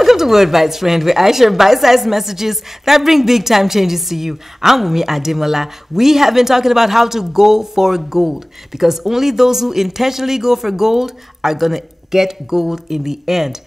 Welcome to WordBites, friend, where I share bite-sized messages that bring big-time changes to you. I'm Wumi Ademola. We have been talking about how to go for gold because only those who intentionally go for gold are going to get gold in the end.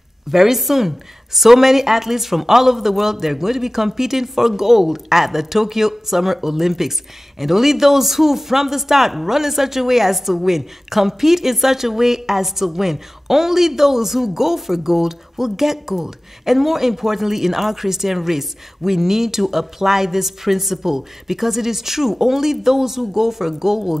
Very soon, so many athletes from all over the world, they're going to be competing for gold at the Tokyo Summer Olympics. And only those who, from the start, run in such a way as to win, compete in such a way as to win, only those who go for gold will get gold. And more importantly, in our Christian race, we need to apply this principle because it is true. Only those who go for gold will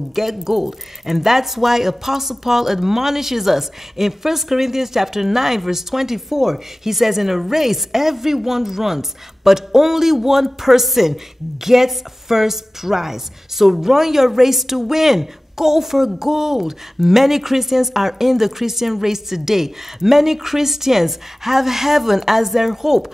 get gold. And that's why Apostle Paul admonishes us in 1 Corinthians chapter 9, verse 24. He says, In a race, everyone runs, but only one person gets first prize. So run your race to win. Go for gold. Many Christians are in the Christian race today. Many Christians have heaven as their hope.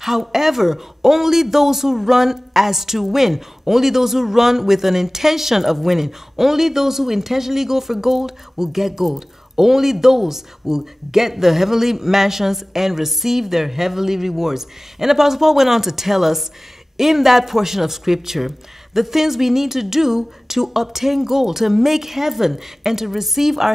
However, only those who run as to win, only those who run with an intention of winning, only those who intentionally go for gold will get gold. Only those will get the heavenly mansions and receive their heavenly rewards. And Apostle Paul went on to tell us in that portion of scripture the things we need to do to obtain gold, to make heaven, and to receive our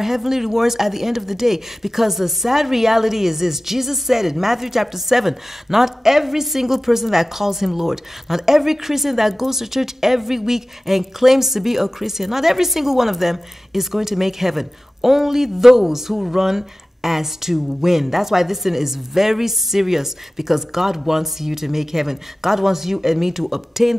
heavenly rewards at the end of the day. Because the sad reality is this Jesus said in Matthew chapter 7 not every single person that calls him Lord, not every Christian that goes to church every week and claims to be a Christian, not every single one of them is going to make heaven. Only those who run as to win. That's why this thing is very serious because God wants you to make heaven. God wants you and me to obtain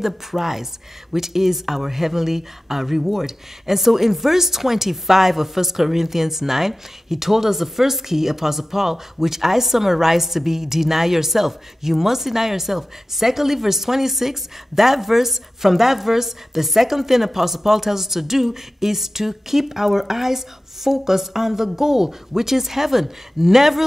the prize, which is our heavenly uh, reward. And so in verse 25 of 1 Corinthians 9, he told us the first key, Apostle Paul, which I summarize to be deny yourself. You must deny yourself. Secondly, verse 26, that verse, from that verse, the second thing Apostle Paul tells us to do is to keep our eyes focused on the goal, which is heaven. Never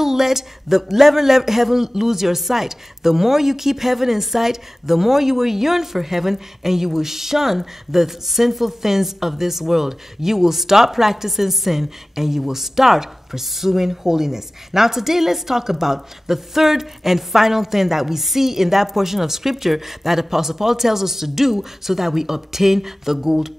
let the never let heaven lose your sight. The more you keep heaven in sight, the more you will yearn for heaven and you will shun the sinful things of this world. You will stop practicing sin and you will start pursuing holiness. Now, today, let's talk about the third and final thing that we see in that portion of scripture that Apostle Paul tells us to do so that we obtain the gold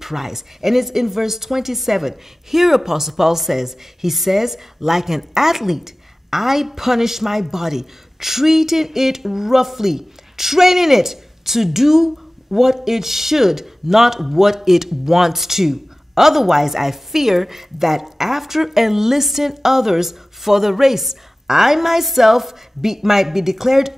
prize. And it's in verse 27. Here, Apostle Paul says, He says, like an athlete, I punish my body, treating it roughly, training it to do what it should, not what it wants to. Otherwise, I fear that after enlisting others for the race, I myself be, might be declared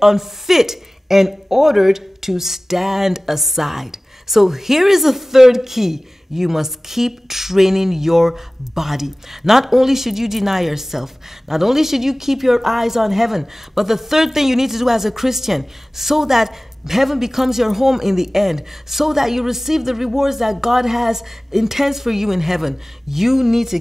unfit and ordered to stand aside. So here is the third key. You must keep training your body. Not only should you deny yourself, not only should you keep your eyes on heaven, but the third thing you need to do as a Christian so that heaven becomes your home in the end so that you receive the rewards that God has intends for you in heaven. You need to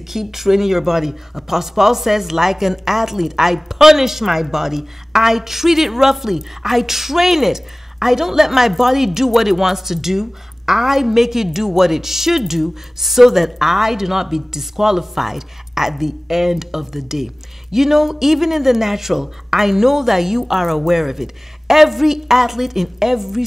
keep training your body. Apostle Paul says, like an athlete, I punish my body. I treat it roughly. I train it. I don't let my body do what it wants to do. I make it do what it should do so that I do not be disqualified at the end of the day. You know, even in the natural, I know that you are aware of it. Every athlete in every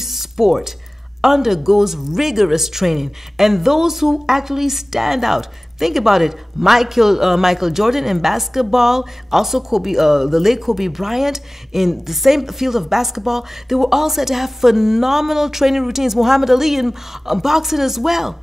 sport undergoes rigorous training, and those who actually stand out. Think about it. Michael uh, Michael Jordan in basketball, also Kobe, uh, the late Kobe Bryant in the same field of basketball. They were all said to have phenomenal training routines. Muhammad Ali in uh, boxing as well.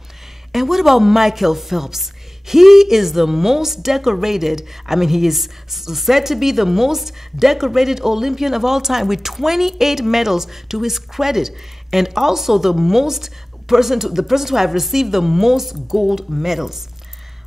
And what about Michael Phelps? He is the most decorated, I mean, he is said to be the most decorated Olympian of all time with 28 medals to his credit, and also the most person to, the person to have received the most gold medals.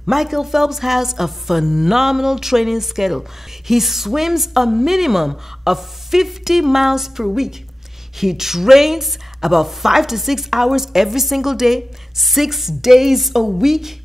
Michael Phelps has a phenomenal training schedule. He swims a minimum of 50 miles per week. He trains about five to six hours every single day, six days a week.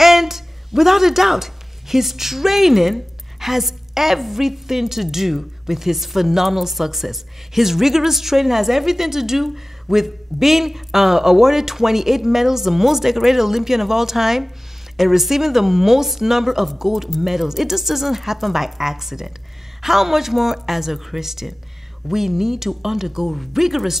And without a doubt, his training has everything to do with his phenomenal success. His rigorous training has everything to do with being uh, awarded 28 medals, the most decorated Olympian of all time. and receiving the most number of gold medals. It just doesn't happen by accident. How much more as a Christian? We need to undergo rigorous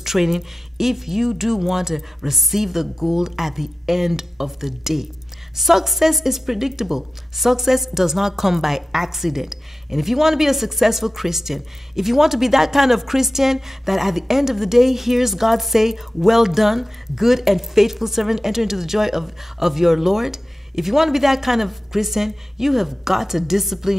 training if you do want to receive the gold at the end of the day. Success is predictable. Success does not come by accident. And if you want to be a successful Christian, if you want to be that kind of Christian that at the end of the day hears God say, Well done, good and faithful servant, enter into the joy of, of your Lord. If you want to be that kind of Christian, you have got to discipline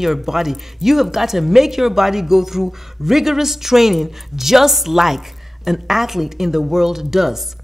your body. You have got to make your body go through rigorous training just like an athlete in the world does.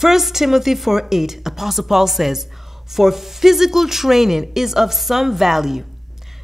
1 Timothy 4 8, Apostle Paul says, for physical training is of some value,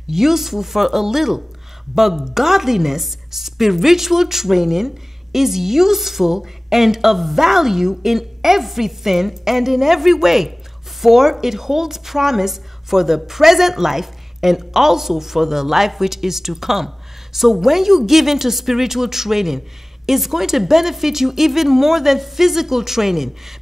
useful for a little, but godliness, spiritual training, is useful and of value in everything and in every way, for it holds promise for the present life and also for the life which is to come. So when you give into spiritual training, it's going to benefit you even more than physical training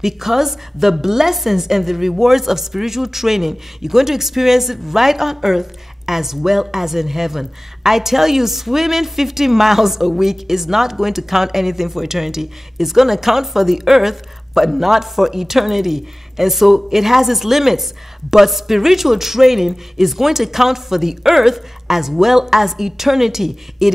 because the blessings and the rewards of spiritual training, you're going to experience it right on earth as well as in heaven. I tell you, swimming 50 miles a week is not going to count anything for eternity. It's going to count for the earth, but not for eternity. And so it has its limits. But spiritual training is going to count for the earth as well as eternity. It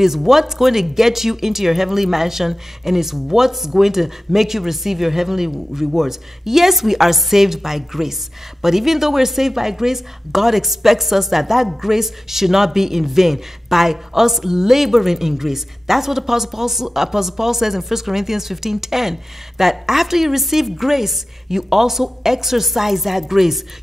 is what's going to get you into your heavenly mansion and it's what's going to make you receive your heavenly rewards. Yes, we are saved by grace. But even though we're saved by grace, God expects us that that grace should not be in vain by us laboring in grace. That's what Apostle Paul, Apostle Paul says in 1 Corinthians 15 10 that after you receive grace, you also exercise that grace.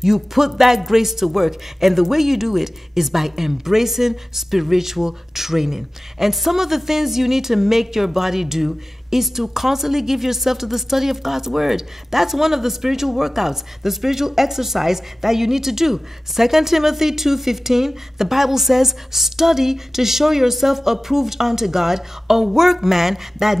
You put that grace to work. And the way you do it is by embracing spiritual training. And some of the things you need to make your body do is to constantly give yourself to the study of God's word. That's one of the spiritual workouts, the spiritual exercise that you need to do. 2 Timothy 2:15, the Bible says, "Study to show yourself approved unto God, a workman that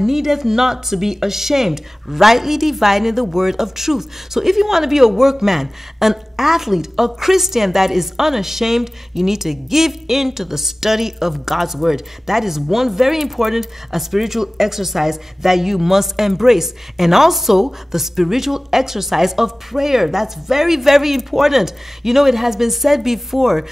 needeth not to be ashamed, rightly dividing the word of truth." So if you want to be a workman, an athlete, a Christian that is unashamed, you need to give in to the study of God's word. That is one very important a spiritual exercise that you must embrace. And also the spiritual exercise of prayer. That's very, very important. You know, it has been said before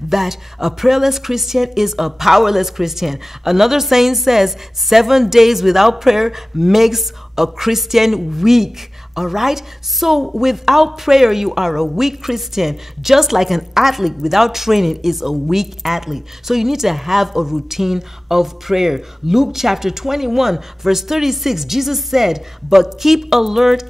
that a prayerless Christian is a powerless Christian. Another saying says, seven days without prayer makes a Christian weak. All right? So without prayer, you are a weak Christian, just like an athlete without training is a weak athlete. So you need to have a routine of prayer. Luke chapter 21, verse 36, Jesus said, But keep alert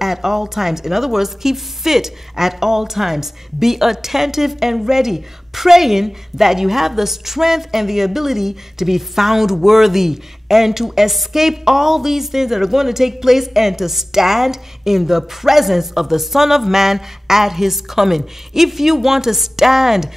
at all times. In other words, keep fit at all times. Be attentive and ready praying that you have the strength and the ability to be found worthy and to escape all these things that are going to take place and to stand in the presence of the Son of Man at his coming. If you want to stand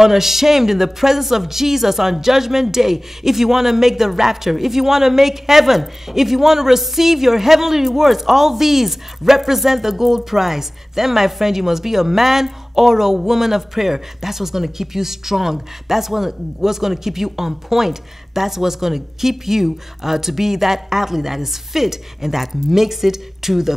unashamed in the presence of Jesus on Judgment Day, if you want to make the rapture, if you want to make heaven, if you want to receive your heavenly rewards, all these represent the gold prize, then, my friend, you must be a man or a woman of prayer. That's what's going to keep you strong. That's what, what's going to keep you on point. That's what's going to keep you uh, to be that athlete that is fit and that makes it to the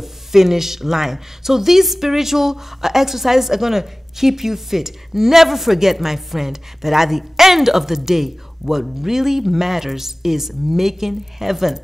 finish line. So these spiritual uh, exercises are going to keep you fit. Never forget, my friend, that at the end of the day, what really matters is making heaven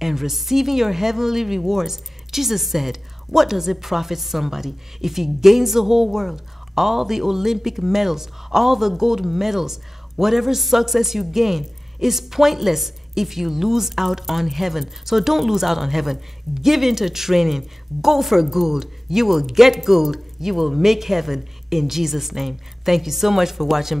and receiving your heavenly rewards. Jesus said, what does it profit somebody if he gains the whole world, all the Olympic medals, all the gold medals, whatever success you gain is pointless if you lose out on heaven. So don't lose out on heaven. Give into training. Go for gold. You will get gold. You will make heaven in Jesus' name. Thank you so much for watching,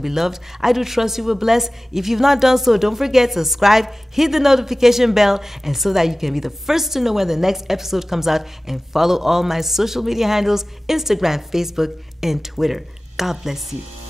beloved. I do trust you were blessed. If you've not done so, don't forget subscribe, hit the notification bell, and so that you can be the first to know when the next episode comes out and follow all my social media handles Instagram, Facebook, and Twitter. God bless you.